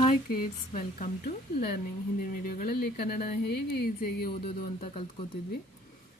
Hi kids welcome to learning ಹಿಂದಿನ ವಿಡಿಯೋಗಳಲ್ಲಿ ಕನ್ನಡ ಹೇಗೆ ಈಸಿಯಾಗಿ ಓದೋದು ಅಂತ ಕಲ್ತ್ಕೋತಿದ್ವಿ.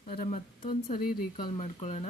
ಅದರ ಮತ್ತೊಂದು ಸರಿ ರೀಕಾಲ್ ಮಾಡ್ಕೊಳ್ಳೋಣ.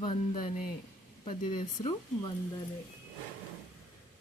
ವಂದನೆ. ಪದ್ಯದ ಹೆಸರು ವಂದನೆ.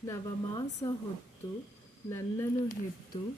ನವಮಾಸ ಹೊತ್ತು ನನ್ನನ್ನು ಹೆತ್ತು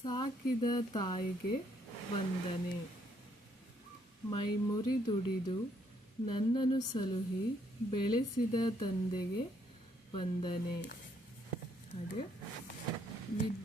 ಸಾಕಿದ ತಾಯಿಗೆ ವಂದನೆ. ಮೈ ಮುರಿದುಡಿದು ನನ್ನನ್ನು ಸಲುಹಿ ಬೆಳೆಸಿದ ತಂದೆಗೆ ವಂದನೆ.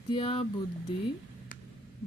ವಿದ್ಯಾ ಬುದ್ಧಿ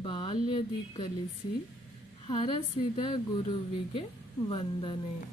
ಬಾಲ್ಯದಿ ಕಲಿಸಿ ಹರಸಿದ ಗುರುವಿಗೆ ವಂದನೆ.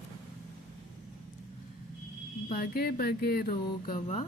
ಬಗೆ ಬಗೆ ರೋಗವ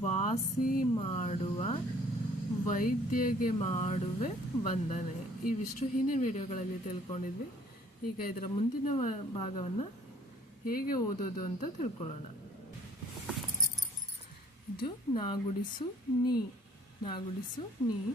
ವಾಸಿ ಮಾಡುವ, ವೈದ್ಯಗೆ ಮಾಡುವೆ ವಂದನೆ. ಇವಿಷ್ಟು ಹಿಂದಿನ ವಿಡಿಯೋಗಳಲ್ಲಿ ತಿಳ್ಕೊಂಡಿದ್ವಿ. ಈಗ ಇದರ ಮುಂದಿನ ಭಾಗವನ್ನು ಹೇಗೆ ಓದೋದು ಅಂತ ತಿಳ್ಕೊಳ್ಳೋಣ. ಇದು ನಾಗುಡಿಸು ನೀ. ನಾಗುಡಿಸು, ನೀ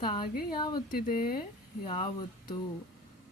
ತಾಗೆ ಯಾವತ್ತಿದೆ? ಯಾವತ್ತು?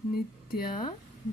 ನಿತ್ಯ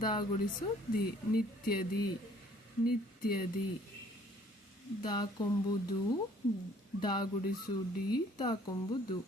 ದಾಗುಡಿಸು ದಿ, ನಿತ್ಯದಿ ನಿತ್ಯದಿ. ದಾಕೊಂಬುದು, ದಾಗುಡಿಸು ಡಿ, ದಾಕೊಂಬುದು,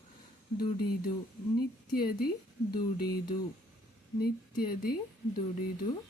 ದುಡಿದು, ನಿತ್ಯದಿ ದುಡಿದು ನಿತ್ಯದಿ, ದುಡಿದು,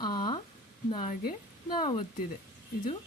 ಆ ನಾಗೆ ನಾವತ್ತಿದೆ. ಇದು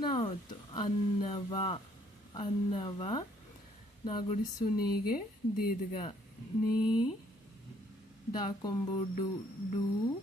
ನಾವತ್ತು. ಅನ್ನವ ಅನ್ನವ ನಾಗುಡಿಸು ನೀಗೆ ದೀರ್ಘ. ನೀ ಡಾಕೊಂಬುಡು ಡು ಡು,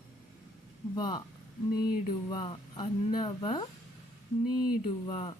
ವ, ನೀಡುವ, ಅನ್ನವ, ನೀಡುವ.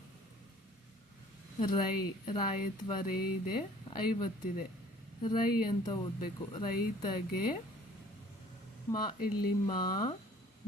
ರೈ, ರಾಯತ್ವ, ರೇ ಇದೆ, ಐವತ್ತಿದೆ. ರೈ ಅಂತ ಓದಬೇಕು. ರೈತಗೆ ಮಾ, ಇಲ್ಲಿ ಮಾ,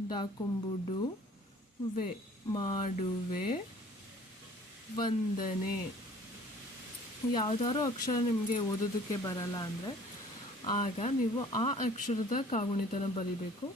ಡಾಕೊಂಬುಡು, ವೆ, ಮಾಡುವೆ, ವಂದನೆ. ಯಾವ್ದಾದ್ರು ಅಕ್ಷರ ನಿಮಗೆ ಓದೋದಕ್ಕೆ ಬರಲ್ಲ ಅಂದರೆ, ಆಗ ನೀವು ಆ ಅಕ್ಷರದ ಕಾಗುಣಿತನ ಬರಿಬೇಕು.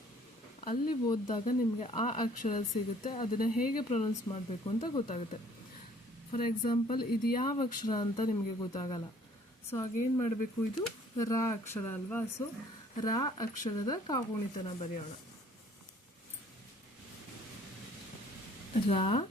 ಅಲ್ಲಿ ಓದಿದಾಗ ನಿಮಗೆ ಆ ಅಕ್ಷರ ಸಿಗುತ್ತೆ, ಅದನ್ನು ಹೇಗೆ ಪ್ರೊನೌನ್ಸ್ ಮಾಡಬೇಕು ಅಂತ ಗೊತ್ತಾಗುತ್ತೆ. ಫಾರ್ ಎಕ್ಸಾಂಪಲ್, ಇದು ಯಾವ ಅಕ್ಷರ ಅಂತ ನಿಮಗೆ ಗೊತ್ತಾಗಲ್ಲ. ಸೊ ಆಗೇನು ಮಾಡಬೇಕು ಇದು? ರಾ ಅಕ್ಷರ ಅಲ್ವಾ? ಸೊ, ರಾ ಅಕ್ಷರದ ಕಾಗುಣಿತನ ಬರೆಯೋಣ. ರಾ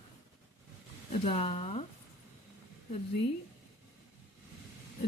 ರಾ, ರಿ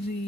ರಿ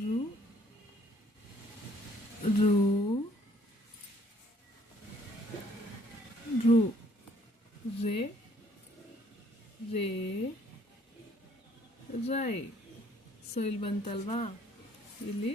ರು ರು ರು ರೇ ರೇ ರೈ ಸೊ ಇಲ್ಲಿ ಬಂತಲ್ವಾ? ಇಲ್ಲಿ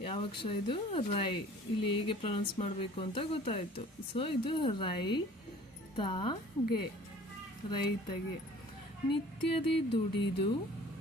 ಯಾವ ಅಕ್ಷರ ಇದು? ರೈ ಇಲ್ಲಿ ಹೇಗೆ ಪ್ರೊನೌನ್ಸ್ ಮಾಡಬೇಕು ಅಂತ ಗೊತ್ತಾಯಿತು. ಸೊ ಇದು ರೈ ಗೆ ರೈತಗೆ. ನಿತ್ಯದಿ ದುಡಿದು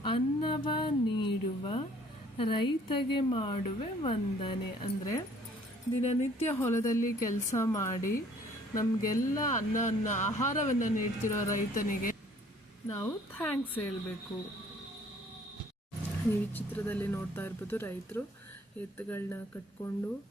ಅನ್ನವ ನೀಡುವ, ರೈತಗೆ ಮಾಡುವೆ ವಂದನೆ. ಅಂದರೆ ದಿನನಿತ್ಯ ಹೊಲದಲ್ಲಿ ಕೆಲಸ ಮಾಡಿ ನಮಗೆಲ್ಲ ಅನ್ನ ಅನ್ನ, ಆಹಾರವನ್ನು ನೀಡ್ತಿರೋ ರೈತನಿಗೆ ನಾವು ಥ್ಯಾಂಕ್ಸ್ ಹೇಳಬೇಕು. ಈ ಚಿತ್ರದಲ್ಲಿ ನೋಡ್ತಾ ಇರ್ಬೋದು, ರೈತರು ಎತ್ತುಗಳನ್ನ ಕಟ್ಕೊಂಡು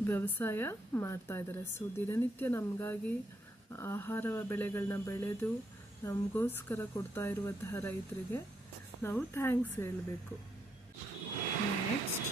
ವ್ಯವಸಾಯ ಮಾಡ್ತಾ ಇದ್ದಾರೆ. ಸೊ ದಿನನಿತ್ಯ ನಮಗಾಗಿ ಆಹಾರ ಬೆಳೆಗಳನ್ನ ಬೆಳೆದು ನಮಗೋಸ್ಕರ ಕೊಡ್ತಾ ಇರುವಂತಹ ರೈತರಿಗೆ ನಾವು ಥ್ಯಾಂಕ್ಸ್ ಹೇಳಬೇಕು. ನೆಕ್ಸ್ಟ್.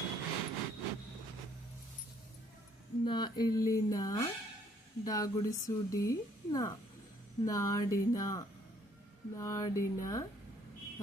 ನಾ ಇಲ್ಲಿ ನಾ ಡಾಗುಡಿಸು ಡಿ ನಾ, ನಾಡಿನ ನಾಡಿನ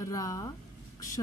ರಾ, ಕ್ಷ,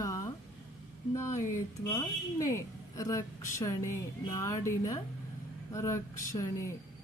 ನಾಯತ್ವ, ನೆ, ರಕ್ಷಣೆ, ನಾಡಿನ ರಕ್ಷಣೆ.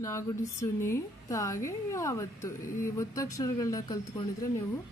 ನಾಗುಡಿಸು ನೀ ತಾಗೆ ಯಾವತ್ತು? ಈ ಒತ್ತಕ್ಷರಗಳನ್ನ ಕಲ್ತ್ಕೊಂಡಿದ್ರೆ ನೀವು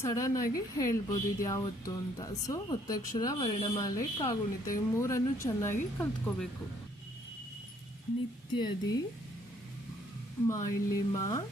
ಸಡನ್ ಆಗಿ ಹೇಳ್ಬೋದು ಇದು ಯಾವತ್ತು ಅಂತ. ಸೊ ಒತ್ತಕ್ಷರ, ವರ್ಣಮಾಲೆ, ಕಾಗುಣಿತ ಈ ಮೂರನ್ನು ಚೆನ್ನಾಗಿ ಕಲ್ತ್ಕೋಬೇಕು. ನಿತ್ಯದಿ ಮಾ ಮಾ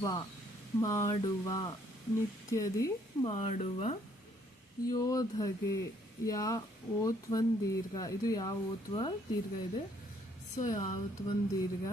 ವಾ, ಮಾಡುವ. ನಿತ್ಯದಿ, ಮಾಡುವ. ಯೋಧಗೆ, ಯಾ, ಓತ್ವನ್ ದೀರ್ಘ. ಇದು ಯಾವ ಓತ್ವ? ದೀರ್ಘ ಇದೆ. ಸೊ ಯಾವತ್ವನ್ ದೀರ್ಘ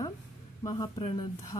ಮಹಾಪ್ರಣಧ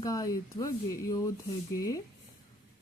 ಗಾಯತ್ವ ಗೆ ಯೋಧಗೆ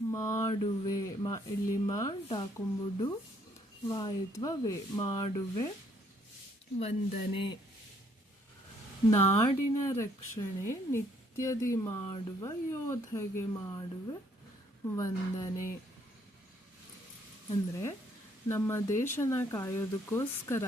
ಮಾಡುವೆ, ಮಾ, ಇಲ್ಲಿ ಮಾ ಡಾಕೊಂಬುಡು ವಾಯತ್ವ ವೇ ಮಾಡುವೆ ವಂದನೆ. ನಾಡಿನ ರಕ್ಷಣೆ ನಿತ್ಯದಿ ಮಾಡುವ, ಯೋಧಗೆ ಮಾಡುವೆ ವಂದನೆ. ಅಂದರೆ ನಮ್ಮ ದೇಶನ ಕಾಯೋದಕ್ಕೋಸ್ಕರ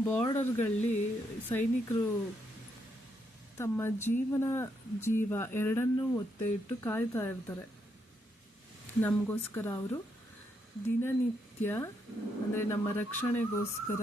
ಬಾರ್ಡರ್ಗಳಲ್ಲಿ ಸೈನಿಕರು ತಮ್ಮ ಜೀವನ ಜೀವ ಎರಡನ್ನೂ ಒತ್ತೆ ಇಟ್ಟು ಕಾಯ್ತಾ ಇರ್ತಾರೆ. ನಮಗೋಸ್ಕರ ಅವರು ದಿನನಿತ್ಯ, ಅಂದರೆ ನಮ್ಮ ರಕ್ಷಣೆಗೋಸ್ಕರ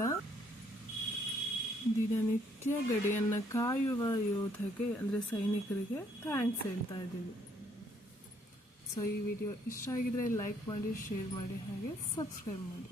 ದಿನನಿತ್ಯ ಗಡಿಯನ್ನು ಕಾಯುವ ಯೋಧಗೆ, ಅಂದರೆ ಸೈನಿಕರಿಗೆ ಥ್ಯಾಂಕ್ಸ್ ಹೇಳ್ತಾ ಇದ್ದೀವಿ. ಸೊ ಈ ವಿಡಿಯೋ ಇಷ್ಟ ಆಗಿದ್ರೆ ಲೈಕ್ ಮಾಡಿ, ಶೇರ್ ಮಾಡಿ, ಹಾಗೆ ಸಬ್ಸ್ಕ್ರೈಬ್ ಮಾಡಿ.